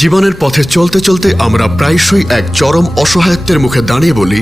জীবনের পথে চলতে চলতে আমরা প্রায়শই এক চরম অসহায়ত্বের মুখে দাঁড়িয়ে বলি,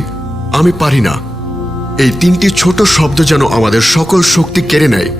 আমি পারি না। এই তিনটি ছোট শব্দ যেন আমাদের সকল শক্তি কেড়ে নেয়,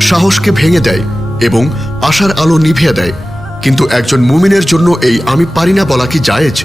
সাহসকে ভেঙে দেয় এবং আশার আলো নিভিয়ে দেয়। কিন্তু একজন মুমিনের জন্য এই আমি পারি না বলা কি জায়েজ?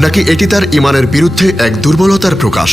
নাকি এটি তার ইমানের বিরুদ্ধে এক দুর্বলতার প্রকাশ?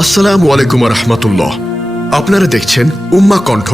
আসসালাম আলাইকুম রহমতুল্লাহ। আপনারা দেখছেন উম্মা কণ্ঠ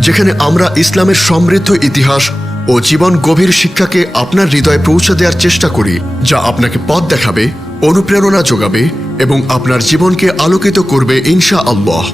যেখানে আমরা ইসলামের সমৃদ্ধ ইতিহাস ও জীবন গভীর শিক্ষাকে আপনার হৃদয়ে পৌঁছে দেওয়ার চেষ্টা করি, যা আপনাকে পথ দেখাবে, অনুপ্রেরণা যোগাবে এবং আপনার জীবনকে আলোকিত করবে ইনশা আল্লাহ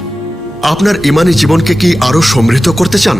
আপনার ইমানি জীবনকে কি আরও সমৃদ্ধ করতে চান?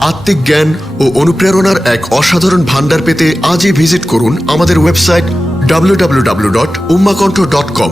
আত্মিক জ্ঞান ও অনুপ্রেরণার এক অসাধারণ ভান্ডার পেতে আজই ভিজিট করুন আমাদের ওয়েবসাইট www.ummakonto.com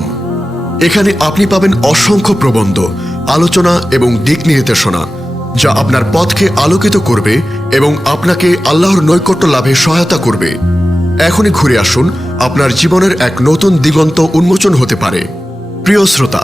এখানে আপনি পাবেন অসংখ্য প্রবন্ধ, আলোচনা এবং দিক নির্দেশনা যা আপনার পথকে আলোকিত করবে এবং আপনাকে আল্লাহর নৈকট্য লাভে সহায়তা করবে। এখনই ঘুরে আসুন, আপনার জীবনের এক নতুন দিগন্ত উন্মোচন হতে পারে। প্রিয় শ্রোতা,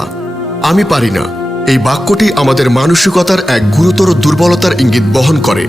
আমি পারি না। এই বাক্যটি আমাদের মানসিকতার এক গুরুতর দুর্বলতার ইঙ্গিত বহন করে।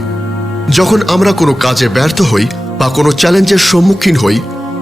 যখন আমরা কোনো কাজে ব্যর্থ হই বা কোনো চ্যালেঞ্জের সম্মুখীন হই,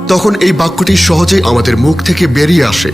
তখন এই বাক্যটি সহজেই আমাদের মুখ থেকে বেরিয়ে আসে।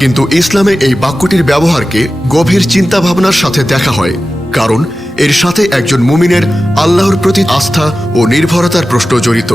কিন্তু ইসলামে এই বাক্যটির ব্যবহারকে গভীর চিন্তাভাবনার সাথে দেখা হয়, কারণ এর সাথে একজন মুমিনের আল্লাহর প্রতি আস্থা ও নির্ভরতার প্রশ্ন জড়িত।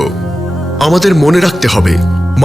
আমাদের মনে রাখতে হবে,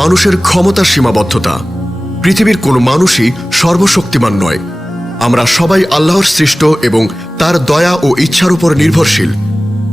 মানুষের ক্ষমতার সীমাবদ্ধতা। পৃথিবীর কোনো মানুষই সর্বশক্তিমান নয়। আমরা সবাই আল্লাহর সৃষ্ট এবং তার দয়া ও ইচ্ছার উপর নির্ভরশীল।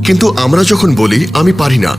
কিন্তু আমরা যখন বলি, আমি পারি না,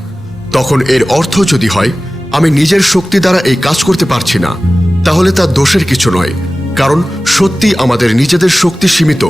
তখন এর অর্থ যদি হয়, আমি নিজের শক্তি দ্বারা এই কাজ করতে পারছি না, তাহলে তা দোষের কিছু নয়, কারণ সত্যি আমাদের নিজেদের শক্তি সীমিত।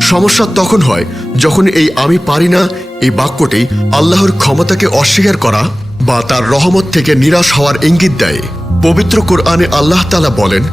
সমস্যা তখন হয় যখন এই আমি পারি না এই বাক্যটি আল্লাহর ক্ষমতাকে অস্বীকার করা বা তার রহমত থেকে নিরাশ হওয়ার ইঙ্গিত দেয়। পবিত্র কোরআনে আল্লাহ তালা বলেন,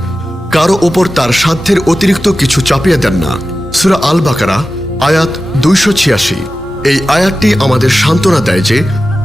কারও ওপর তার সাধ্যের অতিরিক্ত কিছু চাপিয়ে দেন না। সুরা আল বাকারা আয়াত দুইশো ছিয়াশি। এই আয়াতটি আমাদের সান্ত্বনা দেয় যে,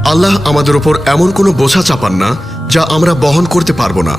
আল্লাহ আমাদের ওপর এমন কোনো বোঝা চাপান না যা আমরা বহন করতে পারব না।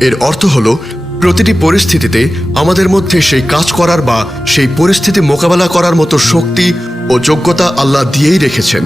এর অর্থ হলো প্রতিটি পরিস্থিতিতে আমাদের মধ্যে সেই কাজ করার বা সেই পরিস্থিতি মোকাবেলা করার মতো শক্তি ও যোগ্যতা আল্লাহ দিয়েই রেখেছেন,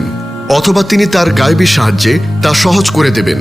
অথবা তিনি তার গায়েবী সাহায্যে তা সহজ করে দেবেন।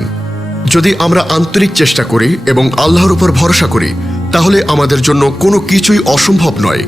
যদি আমরা আন্তরিক চেষ্টা করি এবং আল্লাহর উপর ভরসা করি, তাহলে আমাদের জন্য কোনো কিছুই অসম্ভব নয়।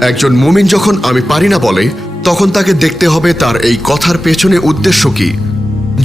একজন মুমিন যখন আমি পারি না বলে, তখন তাকে দেখতে হবে তার এই কথার পেছনে উদ্দেশ্য কি।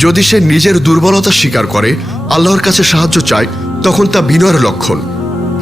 যদি সে নিজের দুর্বলতা স্বীকার করে, আল্লাহর কাছে সাহায্য চায়, তখন তা বিনয়ের লক্ষণ।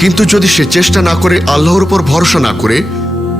কিন্তু যদি সে চেষ্টা না করে আল্লাহর উপর ভরসা না করে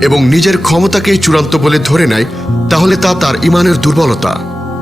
এবং নিজের ক্ষমতাকেই চূড়ান্ত বলে ধরে নেয়, তাহলে তা তার ইমানের দুর্বলতা।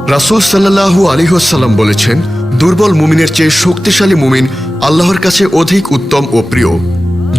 রাসুল সাল্লাহু আলিহাসাল্লাম বলেছেন, দুর্বল মুমিনের চেয়ে শক্তিশালী মুমিন আল্লাহর কাছে অধিক উত্তম ও প্রিয়।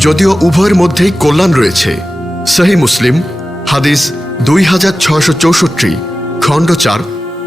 যদিও উভয়ের মধ্যেই কল্যাণ রয়েছে। সহি মুসলিম, হাদিস দুই হাজার ছয়শো চৌষট্টি, খণ্ড চার,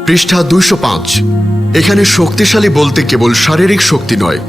পৃষ্ঠা দুইশো পাঁচ। এখানে শক্তিশালী বলতে কেবল শারীরিক শক্তি নয়,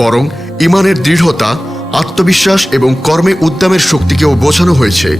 বরং ইমানের দৃঢ়তা আত্মবিশ্বাস এবং কর্মে উদ্যমের শক্তিকেও বোঝানো হয়েছে।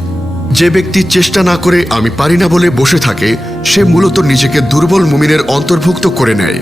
যে ব্যক্তি চেষ্টা না করে আমি পারি না বলে বসে থাকে, সে মূলত নিজেকে দুর্বল মুমিনের অন্তর্ভুক্ত করে নেয়।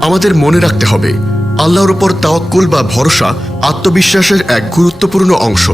আমাদের মনে রাখতে হবে, আল্লাহর উপর তাওয়াক্কুল বা ভরসা আত্মবিশ্বাসের এক গুরুত্বপূর্ণ অংশ।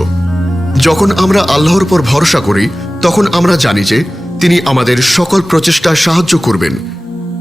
যখন আমরা আল্লাহর উপর ভরসা করি, তখন আমরা জানি যে তিনি আমাদের সকল প্রচেষ্টায় সাহায্য করবেন।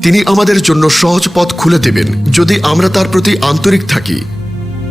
তিনি আমাদের জন্য সহজ পথ খুলে দেবেন যদি আমরা তার প্রতি আন্তরিক থাকি।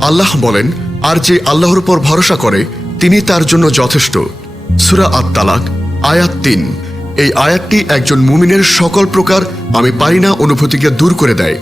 আল্লাহ বলেন আর যে আল্লাহর উপর ভরসা করে, তিনি তার জন্য যথেষ্ট। সুরা আত্মালাক আয়াত তিন। এই আয়াতটি একজন মুমিনের সকল প্রকার আমি পারি না অনুভূতিকে দূর করে দেয়।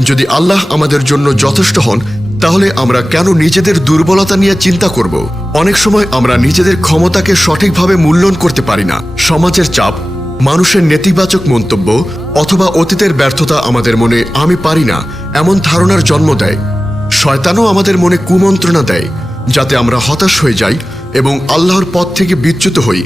যদি আল্লাহ আমাদের জন্য যথেষ্ট হন, তাহলে আমরা কেন নিজেদের দুর্বলতা নিয়ে চিন্তা করব? অনেক সময় আমরা নিজেদের ক্ষমতাকে সঠিকভাবে মূল্যায়ন করতে পারি না। সমাজের চাপ, মানুষের নেতিবাচক মন্তব্য, অথবা অতীতের ব্যর্থতা আমাদের মনে আমি পারি না, এমন ধারণার জন্ম দেয়। শয়তানও আমাদের মনে কুমন্ত্রণা দেয়, যাতে আমরা হতাশ হয়ে যাই এবং আল্লাহর পথ থেকে বিচ্যুত হই।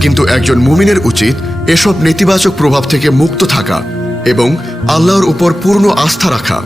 কিন্তু একজন মুমিনের উচিত এসব নেতিবাচক প্রভাব থেকে মুক্ত থাকা এবং আল্লাহর উপর পূর্ণ আস্থা রাখা।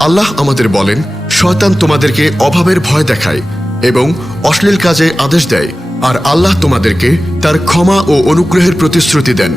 আল্লাহ আমাদের বলেন, শয়তান তোমাদেরকে অভাবের ভয় দেখায় এবং অশ্লীল কাজে আদেশ দেয়, আর আল্লাহ তোমাদেরকে তার ক্ষমা ও অনুগ্রহের প্রতিশ্রুতি দেন।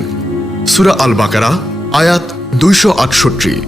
সুরা আল বাকারা আয়াত দুইশো আটষট্টি।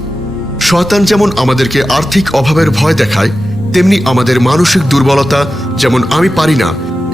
শয়তান যেমন আমাদেরকে আর্থিক অভাবের ভয় দেখায়, তেমনি আমাদের মানসিক দুর্বলতা যেমন আমি পারি না,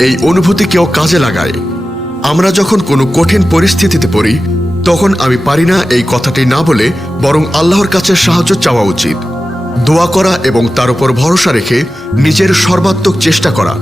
এই অনুভূতিকেও কাজে লাগায়। আমরা যখন কোনো কঠিন পরিস্থিতিতে পড়ি, তখন আমি পারি না এই কথাটি না বলে বরং আল্লাহর কাছে সাহায্য চাওয়া উচিত। দোয়া করা এবং তার উপর ভরসা রেখে নিজের সর্বাত্মক চেষ্টা করা।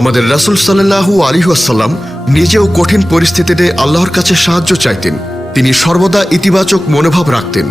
আমাদের রাসুল সাল্লাহু আলিহাসাল্লাম নিজেও কঠিন পরিস্থিতিতে আল্লাহর কাছে সাহায্য চাইতেন। তিনি সর্বদা ইতিবাচক মনোভাব রাখতেন।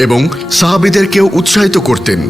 এবং সাহাবিদেরকেও উৎসাহিত করতেন।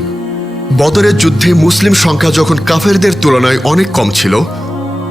বদরের যুদ্ধে মুসলিম সংখ্যা যখন কাফেরদের তুলনায় অনেক কম ছিল,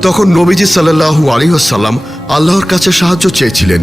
তখন নবীজি সাল্লাহু আলিহাসাল্লাম আল্লাহর কাছে সাহায্য চেয়েছিলেন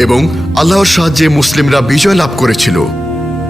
এবং আল্লাহর সাহায্যে মুসলিমরা বিজয় লাভ করেছিল।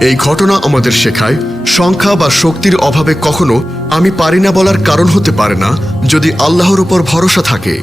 এই ঘটনা আমাদের শেখায়, সংখ্যা বা শক্তির অভাবে কখনো আমি পারি না বলার কারণ হতে পারে না যদি আল্লাহর উপর ভরসা থাকে।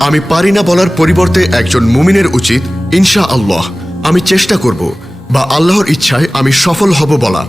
আমি পারি না বলার পরিবর্তে একজন মুমিনের উচিত ইনশা আল্লাহ আমি চেষ্টা করব। বা আল্লাহর ইচ্ছায় আমি সফল হব বলা।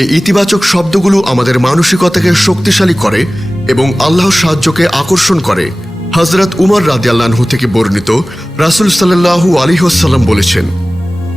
এই ইতিবাচক শব্দগুলো আমাদের মানসিকতাকে শক্তিশালী করে এবং আল্লাহর সাহায্যকে আকর্ষণ করে হজরত উমর রাদিয়াল্লাহু থেকে বর্ণিত রাসুল সাল্লাহু আলিহাসাল্লাম বলেছেন,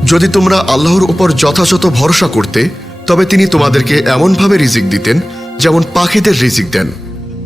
যদি তোমরা আল্লাহর উপর যথাযথ ভরসা করতে, তবে তিনি তোমাদেরকে এমনভাবে রিজিক দিতেন যেমন পাখিদের রিজিক দেন।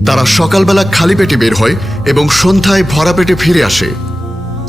তারা সকালবেলা খালি পেটে বের হয় এবং সন্ধ্যায় ভরা পেটে ফিরে আসে।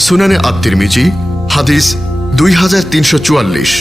সুনানে আত্মির মিজি হাদিস দুই হাজার তিনশো চুয়াল্লিশ।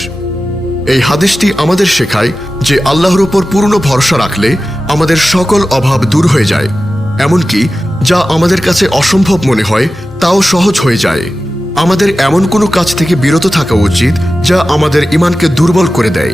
এই হাদিসটি আমাদের শেখায় যে আল্লাহর উপর পূর্ণ ভরসা রাখলে আমাদের সকল অভাব দূর হয়ে যায়, এমনকি যা আমাদের কাছে অসম্ভব মনে হয় তাও সহজ হয়ে যায়। আমাদের এমন কোনো কাজ থেকে বিরত থাকা উচিত যা আমাদের ইমানকে দুর্বল করে দেয়।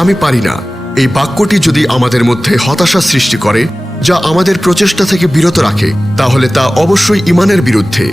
আমি পারি না, এই বাক্যটি যদি আমাদের মধ্যে হতাশা সৃষ্টি করে, যা আমাদের প্রচেষ্টা থেকে বিরত রাখে, তাহলে তা অবশ্যই ইমানের বিরুদ্ধে,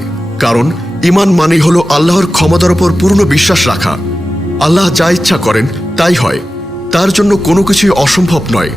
কারণ ইমান মানেই হলো আল্লাহর ক্ষমতার উপর পূর্ণ বিশ্বাস রাখা। আল্লাহ যা ইচ্ছা করেন, তাই হয়। তার জন্য কোনো কিছুই অসম্ভব নয়।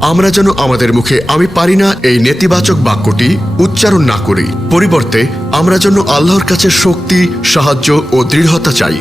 আমরা যেন আমাদের মুখে আমি পারি না এই নেতিবাচক বাক্যটি উচ্চারণ না করি। পরিবর্তে, আমরা যেন আল্লাহর কাছে শক্তি, সাহায্য ও দৃঢ়তা চাই।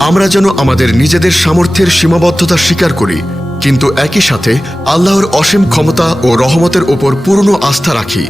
আমরা যেন আমাদের নিজেদের সামর্থ্যের সীমাবদ্ধতা স্বীকার করি। কিন্তু একই সাথে, আল্লাহর অসীম ক্ষমতা ও রহমতের ওপর পূর্ণ আস্থা রাখি।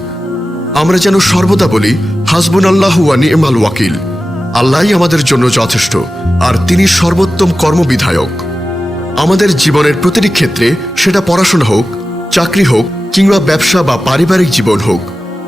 আমরা যেন সর্বদা বলি হাসবুন আল্লাহ নিমাল ওয়াকিল। আল্লাহই আমাদের জন্য যথেষ্ট, আর তিনি সর্বোত্তম কর্মবিধায়ক। আমাদের জীবনের প্রতিটি ক্ষেত্রে সেটা পড়াশোনা হোক, চাকরি হোক, কিংবা ব্যবসা বা পারিবারিক জীবন হোক,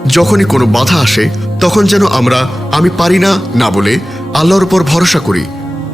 যখনই কোনো বাধা আসে, তখন যেন আমরা আমি পারি না না বলে আল্লাহর উপর ভরসা করি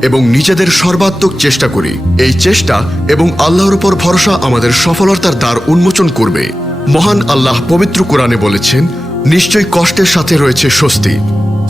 এবং নিজেদের সর্বাত্মক চেষ্টা করি। এই চেষ্টা এবং আল্লাহর উপর ভরসা আমাদের সফলতার দ্বার উন্মোচন করবে। মহান আল্লাহ পবিত্র কোরআনে বলেছেন নিশ্চয়ই কষ্টের সাথে রয়েছে স্বস্তি।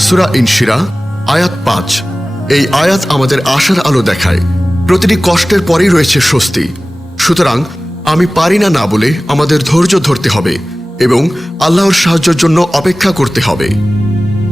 সুরা ইনশিরা, আয়াত পাঁচ। এই আয়াত আমাদের আশার আলো দেখায়। প্রতিটি কষ্টের পরেই রয়েছে স্বস্তি। সুতরাং আমি পারি না না বলে আমাদের ধৈর্য ধরতে হবে এবং আল্লাহর সাহায্যের জন্য অপেক্ষা করতে হবে।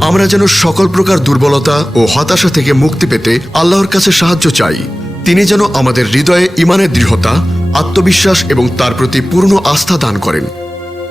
আমরা যেন সকল প্রকার দুর্বলতা ও হতাশা থেকে মুক্তি পেতে আল্লাহর কাছে সাহায্য চাই। তিনি যেন আমাদের হৃদয়ে ইমানের দৃঢ়তা, আত্মবিশ্বাস এবং তার প্রতি পূর্ণ আস্থা দান করেন।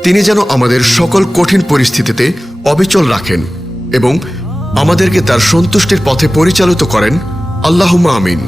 তিনি যেন আমাদের সকল কঠিন পরিস্থিতিতে অবিচল রাখেন এবং আমাদেরকে তার সন্তুষ্টির পথে পরিচালিত করেন। আল্লাহুম্মা আমিন।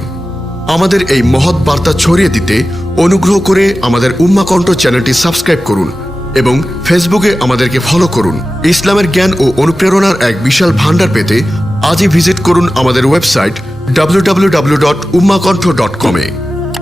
আমাদের এই মহৎ বার্তা ছড়িয়ে দিতে অনুগ্রহ করে আমাদের উম্মাকণ্ঠ চ্যানেলটি সাবস্ক্রাইব করুন এবং ফেসবুকে আমাদেরকে ফলো করুন। ইসলামের জ্ঞান ও অনুপ্রেরণার এক বিশাল ভান্ডার পেতে আজই ভিজিট করুন আমাদের ওয়েবসাইট www.ummakonth.com এ।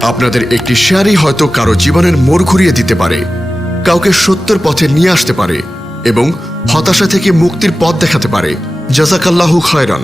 আপনাদের একটি শেয়ারই হয়তো কারও জীবনের মোড় ঘুরিয়ে দিতে পারে। কাউকে সত্যের পথে নিয়ে আসতে পারে এবং হতাশা থেকে মুক্তির পথ দেখাতে পারে। জাজাকাল্লাহু খায়রান।